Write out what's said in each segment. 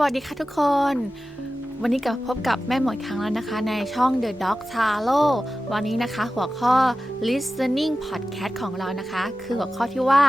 วัสดีค่ะทุกคน วันนี้กับพบกับแม่หมดครั้งแล้วนะคะ ในช่อง The Dog t a l o วันนี้นะคะหัวข้อ listening podcast ของเรานะคะ คือหัวข้อที่ว่า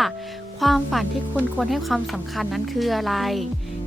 ความฝันที่คุณควรให้ความสำคัญนั้นคืออะไร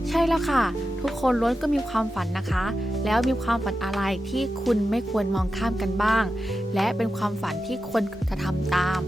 ใช่แล้วค่ะ ทุกคนล้วนก็มีความฝันนะคะ แล้วมีความฝันอะไรที่คุณไม่ควรมองข้ามกันบ้าง และเป็นความฝันที่ควรจะทำตาม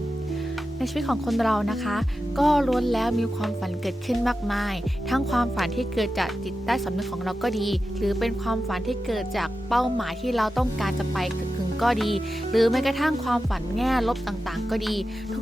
ในชีวิตของคนเรานะคะ ก็ล้วนแล้วมีความฝันเกิดขึ้นมากมาย ทั้งความฝันที่เกิดจากจิตใต้สำนึกของเราก็ดี หรือเป็นความฝันที่เกิดจากเป้าหมายที่เราต้องการจะไปถึงก็ดี หรือแม้กระทั่งความฝันแง่ลบต่างๆ ก็ดี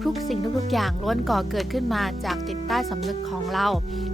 ทุกๆ สิ่งทุกๆ อย่างล้วนก่อเกิดขึ้นมาจากจิตใต้สำนึกของเรา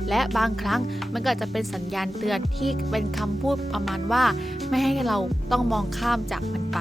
และบางครั้งมันก็จะเป็นสัญญาณเตือนที่เป็นคำพูดประมาณว่า ไม่ให้เราต้องมองข้ามจากมันไป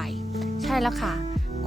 ใช่แล้วค่ะ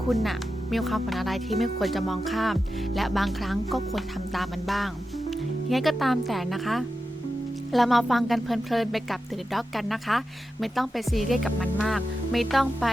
คุณน่ะ มีความฝันอะไรที่ไม่ควรจะมองข้าม และบางครั้งก็ควรทำตามมันบ้างยังไงก็ตามแต่นะคะ เรามาฟังกันเพลินๆไปกับตื่นด็อกกันนะคะ ไม่ต้องไปซีเรียสกับมันมาก ไม่ต้องไป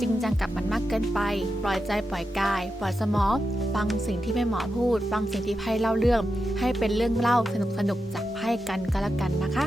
จริงจังกับมันมากเกินไป ปล่อยใจปล่อยกาย ปล่อยสมองฟังสิ่งที่แม่หมอพูด ฟังสิ่งที่ไพ่เล่าเรื่อง ให้เป็นเรื่องเล่าสนุกๆจากไพ่กันก็แล้วกันนะคะ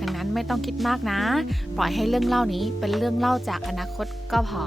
ดังนั้นไม่ต้องคิดมากนะ ปล่อยให้เรื่องเล่านี้เป็นเรื่องเล่าจากอนาคตก็พอ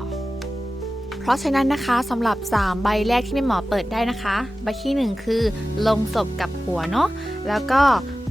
เพราะฉะนั้นนะคะสำหรับ 3 ใบแรกที่แม่หมอเปิดได้นะคะ ใบที่ 1 คือลงศพกับหัวเนาะแล้วก็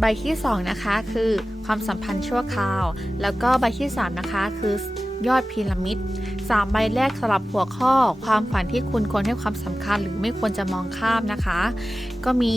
ใบที่ 2 นะคะคือความสัมพันธ์ชั่วคราว แล้วก็ใบที่ 3 นะคะคือยอดพีระมิด3ใบแรกสำหรับหัวข้อ ความฝันที่คุณควรให้ความสำคัญหรือไม่ควรจะมองข้ามนะคะ ก็มี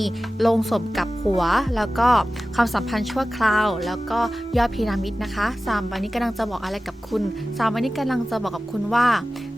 ลงศพกับหัว แล้วก็ความสัมพันธ์ชั่วคราว แล้วก็ยอดพีระมิดนะคะ3ใบนี้กำลังจะบอกอะไรกับคุณ3ใบนี้กำลังจะบอกกับคุณว่า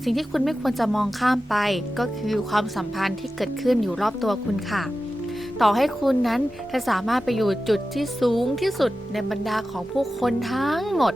สิ่งที่คุณไม่ควรจะมองข้ามไป ก็คือความสัมพันธ์ที่เกิดขึ้นอยู่รอบตัวคุณค่ะ ต่อให้คุณนั้นจะสามารถไปอยู่จุดที่สูงที่สุดในบรรดาของผู้คนทั้งหมด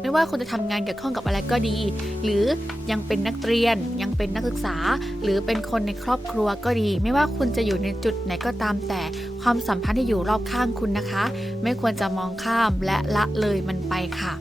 ไม่ว่าคุณจะทำงานเกี่ยวข้องกับอะไรก็ดี หรือยังเป็นนักเรียน ยังเป็นนักศึกษา หรือเป็นคนในครอบครัวก็ดี ไม่ว่าคุณจะอยู่ในจุดไหนก็ตามแต่ความสัมพันธ์ที่อยู่รอบข้างคุณนะคะ ไม่ควรจะมองข้ามและละเลยมันไปค่ะ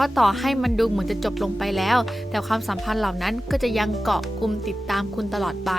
ราะต่อให้มันดูเหมือนจะจบลงไปแล้ว แต่ความสัมพันธ์เหล่านั้นก็จะยังเกาะกลุ่มติดตามคุณตลอดไป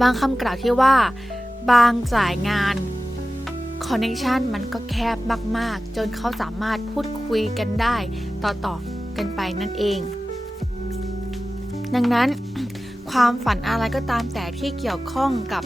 บางคำกล่าวที่ว่า บางสายงานคอนเนคชันมันก็แคบมาก ๆ จนเขาสามารถพูดคุยกันได้ต่อ ๆ กันไปนั่นเอง ดังนั้นความฝันอะไรก็ตามแต่ที่เกี่ยวข้องกับ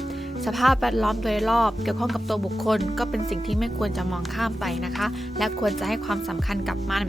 สภาพแวดล้อมโดยรอบเกี่ยวข้องกับตัวบุคคล ก็เป็นสิ่งที่ไม่ควรจะมองข้ามไปนะคะ และควรจะให้ความสำคัญกับมัน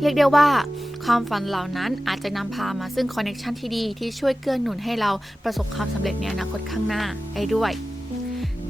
เรียกได้ว่าความฝันเหล่านั้นอาจจะนำพามาซึ่งคอนเน t ชันที่ดีที่ช่วยเกื้อหนุนให้เราประสบความสำเร็จในอนาคตข้างหน้าได้ด้วย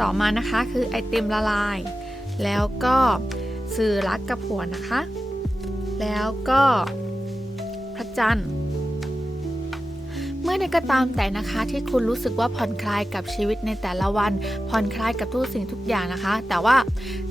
ต่อมานะคะคือไอติมละลาย แล้วก็สื่อรักกับผัวนะคะ แล้วก็พระจันทร์ เมื่อใดก็ตามแต่นะคะที่คุณรู้สึกว่าผ่อนคลายกับชีวิตในแต่ละวัน ผ่อนคลายกับทุกสิ่งทุกอย่างนะคะ แต่ว่า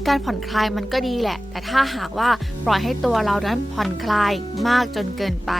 การผ่อนคลายมันก็ดีแหละ แต่ถ้าหากว่าปล่อยให้ตัวเรานั้นผ่อนคลายมากจนเกินไป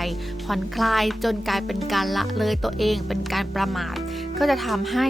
ผ่อนคลายจนกลายเป็นการละเลยตัวเอง เป็นการประมาท ก็จะทำให้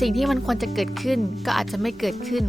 สิ่งที่มันควรจะเกิดขึ้น ก็อาจจะไม่เกิดขึ้น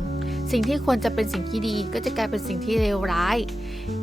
สิ่งที่ควรจะเป็นสิ่งที่ดี ก็จะกลายเป็นสิ่งที่เลวร้าย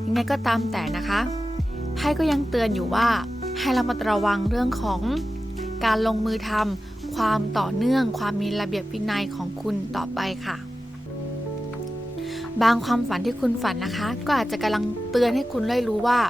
ยังไงก็ตามแต่นะคะไพ่ก็ยังเตือนอยู่ว่า ให้เรามาระวังเรื่องของการลงมือทำความต่อเนื่อง ความมีระเบียบวินัยของคุณต่อไปค่ะ บางความฝันที่คุณฝันนะคะ ก็อาจจะกำลังเตือนให้คุณได้รู้ว่า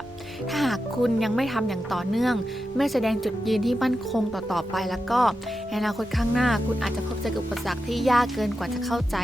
ถ้าหากคุณยังไม่ทำอย่างต่อเนื่อง ไม่แสดงจุดยืนที่มั่นคงต่อๆไป แล้วก็ในอนาคตข้างหน้า คุณอาจจะพบเจอกับอุปสรรคที่ยากเกินกว่าจะเข้าใจ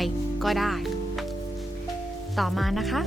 ก็ได้ ต่อมานะคะ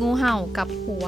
งูเห่ากับหัว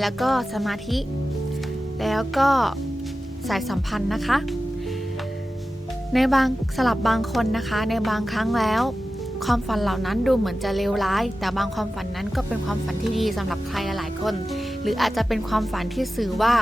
แล้วก็สมาธิ แล้วก็สายสัมพันธ์นะคะ ในบางสลับบางคนนะคะ ในบางครั้งแล้ว ความฝันเหล่านั้นดูเหมือนจะเลวร้าย แต่บางความฝันนั้นก็เป็นความฝันที่ดีสำหรับใครหลายๆคน หรืออาจจะเป็นความฝันที่สื่อว่า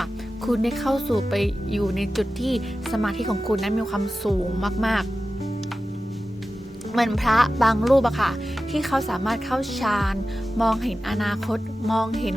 คุณได้เข้าสู่ไปอยู่ในจุดที่สมาธิของคุณนั้นมีความสูงมาก ๆเหมือนพระบางรูปอะค่ะ ที่เขาสามารถเข้าฌาน มองเห็นอนาคต มองเห็น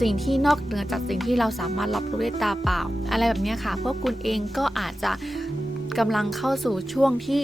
สิ่งที่นอกเหนือจากสิ่งที่เราสามารถรับรู้ด้วยตาเปล่า อะไรแบบนี้ค่ะ พวกคุณเองก็อาจจะกำลังเข้าสู่ช่วงที่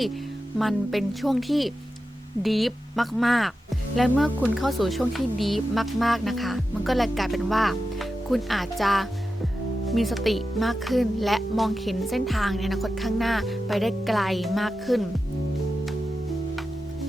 มันเป็นช่วงที่ดีฟมากๆ และเมื่อคุณเข้าสู่ช่วงที่ดีฟมาก ๆนะคะ มันก็เลยกลายเป็นว่า คุณอาจจะมีสติมากขึ้น และมองเห็นเส้นทางในอนาคตข้างหน้าไปได้ไกลมากขึ้น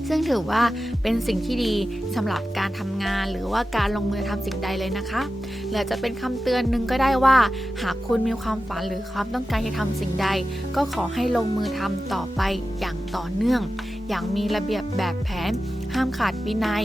ซึ่งถือว่าเป็นสิ่งที่ดีสำหรับการทำงาน หรือว่าการลงมือทำสิ่งใดเลยนะคะหรือจะเป็นคำเตือนหนึ่งก็ได้ว่า หากคุณมีความฝันหรือความต้องการที่ทำสิ่งใด ก็ขอให้ลงมือทำต่อไปอย่างต่อเนื่อง อย่างมีระเบียบแบบแผน ห้ามขาดวินัย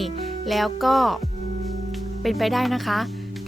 แล้วก็เป็นไปได้นะคะ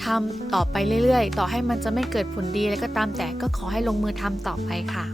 ทำต่อไปเรื่อยๆ ต่อให้มันจะไม่เกิดผลดีอะไรก็ตามแต่ก็ขอให้ลงมือทำต่อไปค่ะ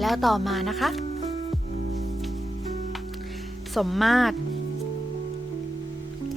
แล้วต่อมานะคะ สมมาตร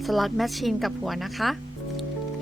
สล็อตแมชชีนกับหัวนะคะ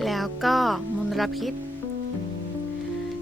แล้วก็มลพิษ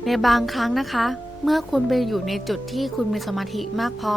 ในบางครั้งนะคะ เมื่อคุณไปอยู่ในจุดที่คุณมีสมาธิมากพอ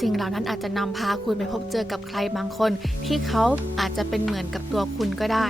สิ่งเหล่านั้นอาจจะนำพาคุณไปพบเจอกับใครบางคน ที่เขาอาจจะเป็นเหมือนกับตัวคุณก็ได้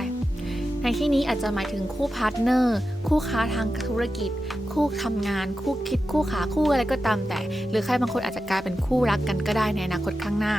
ในที่นี้อาจจะหมายถึงคู่พาร์ทเนอร์ คู่ค้าทางธุรกิจ คู่ทำงาน คู่คิด คู่ขา คู่อะไรก็ตามแต่ หรือใครบางคนอาจจะกลายเป็นคู่รักกันก็ได้ในอนาคตข้างหน้า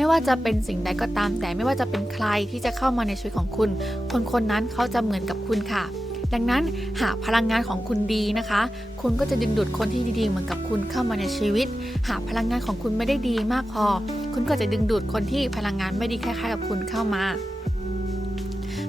ไม่ว่าจะเป็นสิ่งใดก็ตาม แต่ไม่ว่าจะเป็นใครที่จะเข้ามาในชีวิตของคุณ คนคนนั้นเขาจะเหมือนกับคุณค่ะ ดังนั้นหากพลังงานของคุณดีนะคะ คุณก็จะดึงดูดคนที่ดีๆเหมือนกับคุณเข้ามาในชีวิต หากพลังงานของคุณไม่ได้ดีมากพอ คุณก็จะดึงดูดคนที่พลังงานไม่ดีคล้ายๆกับคุณเข้ามา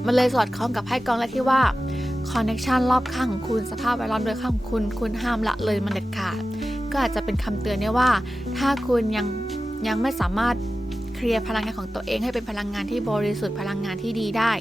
มันเลยสอดคล้องกับไพ่กองและที่ว่าคอนเน t ชันรอบข้างของคุณสภาพแวดล้อมโดยข้างของคุณคุณห้ามละเลยมันเด็ดขาดก็อาจจะเป็นคำเตือนได้ว่า ถ้าคุณยังยังไม่สามารถ เคลียร์พลังงานของตัวเองให้เป็นพลังงานที่บริสุทธิ์พลังงานที่ดีได้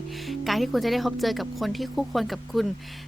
การที่คุณจะได้พบเจอกับคนที่คู่ควรกับคุณ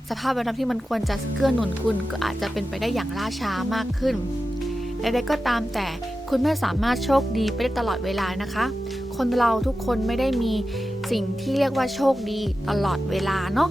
สภาพแวดล้อมที่มันควรจะเกื้อหนุนคุณ ก็อาจจะเป็นไปได้อย่างล่าช้ามากขึ้นใดๆก็ตามแต่คุณไม่สามารถโชคดีไปได้ตลอดเวลานะคะ คนเราทุกคนไม่ได้มีสิ่งที่เรียกว่าโชคดีตลอดเวลาเนาะ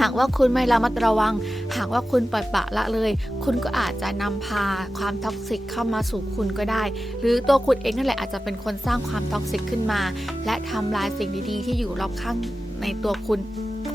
หากว่าคุณไม่ระมัดระวัง หากว่าคุณปล่อยปละละเลย คุณก็อาจจะนำพาความท็อกซิกเข้ามาสู่คุณก็ได้ หรือตัวคุณเองนั่นแหละอาจจะเป็นคนสร้างความท็อกซิกขึ้นมา และทำลายสิ่งดีๆ ที่อยู่รอบข้างในตัวคุณ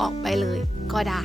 ออกไปเลยก็ได้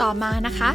ต่อมานะคะ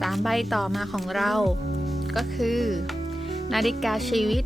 สามใบต่อมาของเรา ก็คือ นาฬิกาชีวิต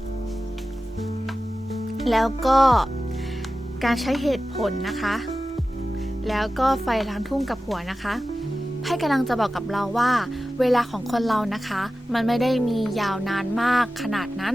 แล้วก็การใช้เหตุผลนะคะ แล้วก็ไฟล้างทุ่งกับหัวนะคะไพ่กำลังจะบอกกับเราว่า เวลาของคนเรานะคะ มันไม่ได้มียาวนานมากขนาดนั้น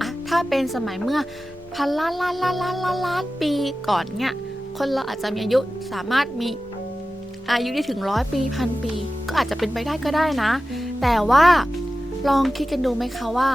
อะถ้าเป็นสมัยเมื่อพันล้านล้านล้านล้านล้านล้านปีก่อนเนี่ยคนเราอาจจะมีอายุสามารถมีอายุได้ถึงร้อยปีพันปี ก็อาจจะเป็นไปได้ก็ได้นะ แต่ว่าลองคิดกันดูไหมคะว่า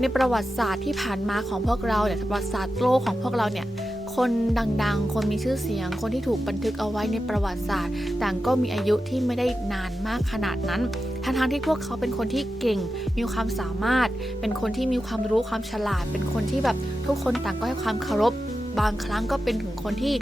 ในประวัติศาสตร์ที่ผ่านมาของพวกเราเนี่ยประวัติศาสตร์โลกของพวกเราเนี่ย คนดังๆ คนมีชื่อเสียง คนที่ถูกบันทึกเอาไว้ในประวัติศาสตร์ ต่างก็มีอายุที่ไม่ได้นานมากขนาดนั้นทั้งๆที่พวกเขาเป็นคนที่เก่ง มีความสามารถ เป็นคนที่มีความรู้ความฉลาด เป็นคนที่แบบทุกคนต่างก็ให้ความเคารพ บางครั้งก็เป็นถึงคนที่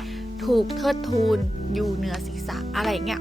ถูกเทิดทูนอยู่เหนือศีรษะอะไรอย่างเงี้ย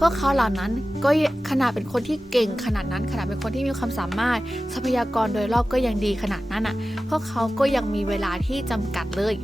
พวกเขาเหล่านั้นก็ขนาดเป็นคนที่เก่งขนาดนั้น ขนาดเป็นคนที่มีความสามารถทรัพยากรโดยรอบก็ยังดีขนาดนั้นอะ พวกเขาก็ยังมีเวลาที่จำกัดเลย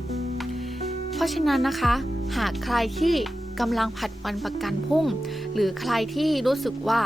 เพราะฉะนั้นนะคะ หากใครที่กำลังผัดวันประกันพรุ่ง หรือใครที่รู้สึกว่า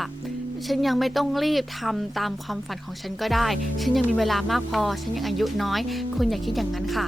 ฉันยังไม่ต้องรีบทำตามความฝันของฉันก็ได้ ฉันยังมีเวลามากพอ ฉันยังอายุน้อย คุณอย่าคิดอย่างนั้นค่ะ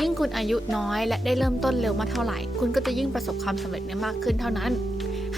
ยิ่งคุณอายุน้อย และได้เริ่มต้นเร็วมากเท่าไหร่ คุณก็จะยิ่งประสบความสำเร็จได้มากขึ้นเท่านั้น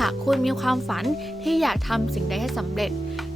หากคุณมีความฝันที่อยากทำสิ่งใดให้สำเร็จ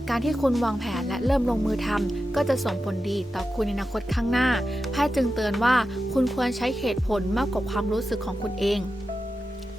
การที่คุณวางแผนและเริ่มลงมือทำก็จะส่งผลดีต่อคุณในอนาคตข้างหน้าไพ่จึงเตือนว่าคุณควรใช้เหตุผลมากกว่าความรู้สึกของคุณเอง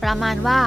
ประมาณว่า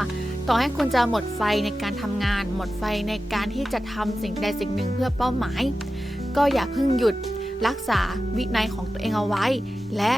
ต่อให้คุณจะหมดไฟในการทำงาน หมดไฟในการที่จะทำสิ่งใดสิ่งหนึ่งเพื่อเป้าหมาย ก็อย่าเพิ่งหยุดรักษาวินัยของตัวเองเอาไว้ และ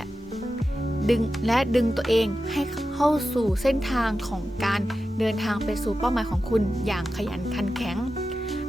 ดึงและดึงตัวเองให้เข้าสู่เส้นทางของการ เดินทางไปสู่เป้าหมายของคุณอย่างขยันขันแข็ง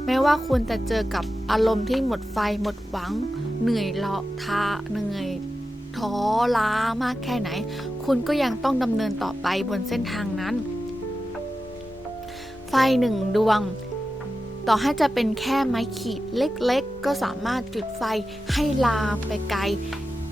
แม้ว่าคุณจะเจอกับอารมณ์ที่หมดไฟหมดหวัง เหนื่อยเลาะทาเหนื่อยท้อล้ามากแค่ไหน คุณก็ยังต้องดำเนินต่อไปบนเส้นทางนั้น ไฟหนึ่งดวง ต่อให้จะเป็นแค่ไม้ขีดเล็กๆ ก็สามารถจุดไฟให้ลามไปไกล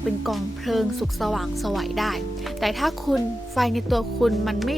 เป็นกองเพลิงสุกสว่างสวัยได้ แต่ถ้าคุณไฟในตัวคุณมันไม่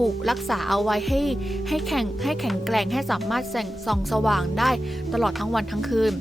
ถูกรักษาเอาไว้ให้ให้แข็งให้แข็งแกร่งให้สามารถแสงส่องสว่างได้ตลอดทั้งวันทั้งคืน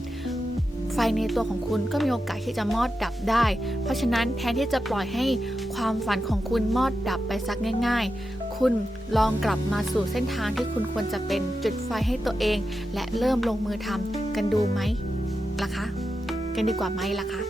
ไฟในตัวของคุณก็มีโอกาสที่จะมอดดับได้ เพราะฉะนั้นแทนที่จะปล่อยให้ความฝันของคุณมอดดับไปสักง่าย ๆ คุณลองกลับมาสู่เส้นทางที่คุณควรจะเป็นจุดไฟให้ตัวเอง และเริ่มลงมือทำกันดูไหมล่ะคะ กันดีกว่าไหมล่ะคะ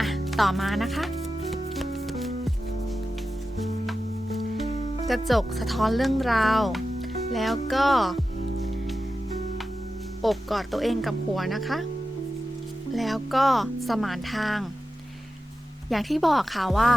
อะต่อมานะคะ ระจกสะท้อนเรื่องราว แล้วก็อบกอดตัวเองกับหัวนะคะ แล้วก็สมานทาง อย่างที่บอกค่ะว่า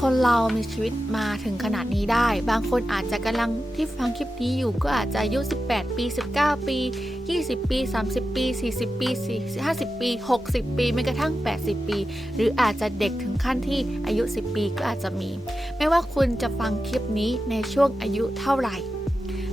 คนเรามีชีวิตมาถึงขนาดนี้ได้ บางคนอาจจะกำลังที่ฟังคลิปนี้อยู่ก็อาจจะอายุ 18 ปี 19 ปี 20 ปี 30 ปี 40 ปี 50 ปี 60 ปีแม้กระทั่ง 80 ปี หรืออาจจะเด็กถึงขั้นที่อายุ 10 ปีก็อาจจะมี ไม่ว่าคุณจะฟังคลิปนี้ในช่วงอายุเท่าไหร่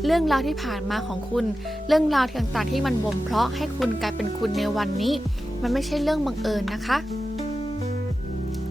เรื่องราวที่ผ่านมาของคุณ เรื่องราวต่างๆที่มันบ่มเพาะให้คุณกลายเป็นคุณในวันนี้ มันไม่ใช่เรื่องบังเอิญนะคะ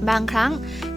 บางครั้ง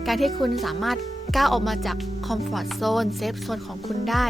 การที่คุณสามารถก้าวออกมาจากคอมฟอร์ทโซนเซฟโซนของคุณได้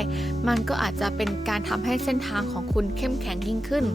มันก็อาจจะเป็นการทำให้เส้นทางของคุณเข้มแข็งยิ่งขึ้น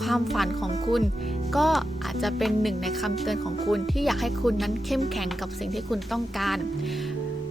ความฝันของคุณ ก็อาจจะเป็นหนึ่งในคำเตือนของคุณที่อยากให้คุณนั้นเข้มแข็งกับสิ่งที่คุณต้องการ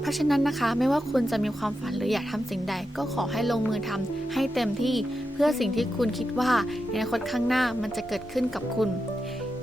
เพราะฉะนั้นนะคะ ไม่ว่าคุณจะมีความฝันหรืออยากทำสิ่งใด ก็ขอให้ลงมือทำให้เต็มที่เพื่อสิ่งที่คุณคิดว่าในอนาคตข้างหน้ามันจะเกิดขึ้นกับคุณ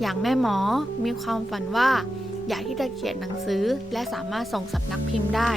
อย่างแม่หมอมีความฝันว่า อยากที่จะเขียนหนังสือ และสามารถส่งสำนักพิมพ์ได้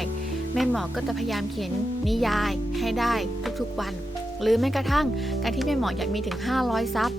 แม่หมอก็จะพยายามเขียนนิยายให้ได้ทุกๆวัน หรือแม้กระทั่งการที่แม่หมออยากมีถึง 500 ซับ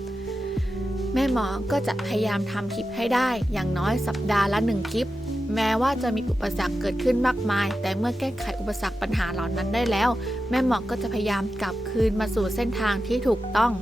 แม่หมอก็จะพยายามทำคลิปให้ได้อย่างน้อยสัปดาห์ละหนึ่งคลิปแม้ว่าจะมีอุปสรรคเกิดขึ้นมากมาย แต่เมื่อแก้ไขอุปสรรคปัญหาเหล่านั้นได้แล้ว แม่หมอก็จะพยายามกลับคืนมาสู่เส้นทางที่ถูกต้อง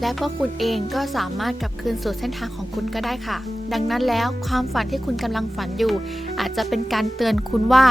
และพวกคุณเองก็สามารถกลับคืนสู่เส้นทางของคุณก็ได้ค่ะ ดังนั้นแล้วความฝันที่คุณกำลังฝันอยู่ อาจจะเป็นการเตือนคุณว่า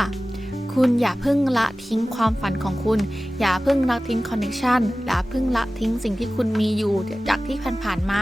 คุณอย่าเพิ่งละทิ้งความฝันของคุณ อย่าเพิ่งละทิ้งคอนเนคชันอย่าเพิ่งละทิ้งสิ่งที่คุณมีอยู่จากที่ผ่านๆมา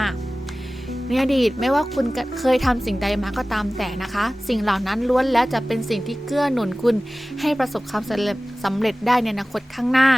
ในอดีตไม่ว่าคุณเคยทำสิ่งใดมาก็ตามแต่นะคะ สิ่งเหล่านั้นล้วนแล้วจะเป็นสิ่งที่เกื้อหนุนคุณ ให้ประสบความสำเร็จสำเร็จได้ในอนาคตข้างหน้า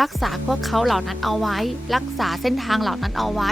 รักษาพวกเขาเหล่านั้นเอาไว้ รักษาเส้นทางเหล่านั้นเอาไว้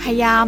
พยายาม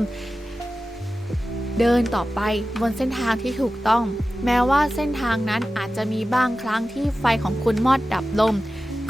เดินต่อไปบนเส้นทางที่ถูกต้อง แม้ว่าเส้นทางนั้นอาจจะมีบ้างครั้งที่ไฟของคุณมอดดับลง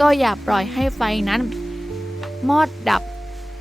ก็อย่าปล่อยให้ไฟนั้น มอดดับ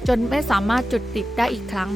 จนไม่สามารถจุดติดได้อีกครั้ง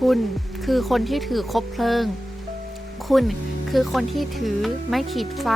คุณคือคนที่ถือคบเพลิง คุณคือคนที่ถือไม่ขีดไฟ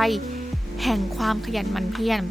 แห่งความขยันหมั่นเพียร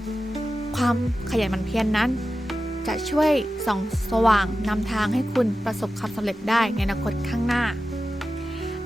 ความขยันหมั่นเพียรนนั้น จะช่วยส่องสว่างนำทางให้คุณประสบความสำเร็จได้ในอนาคตข้างหน้า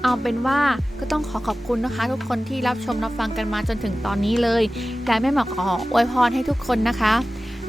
เอาเป็นว่าก็ต้องขอขอบคุณนะคะ ทุกคนที่รับชมรับฟังกันมาจนถึงตอนนี้เลยและแม่หมอขออวยพรให้ทุกคนนะคะ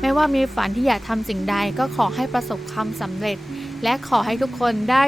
ไม่ว่ามีฝันที่อยากทำสิ่งใดก็ขอให้ประสบความสำเร็จ และขอให้ทุกคนได้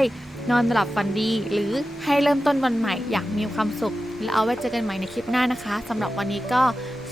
นอนหลับฝันดี หรือให้เริ่มต้นวันใหม่อย่างมีความสุข และเอาไว้เจอกันใหม่ในคลิปหน้านะคะสำหรับวันนี้ก็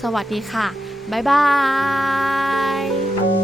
สวัสดีค่ะ บ๊ายบาย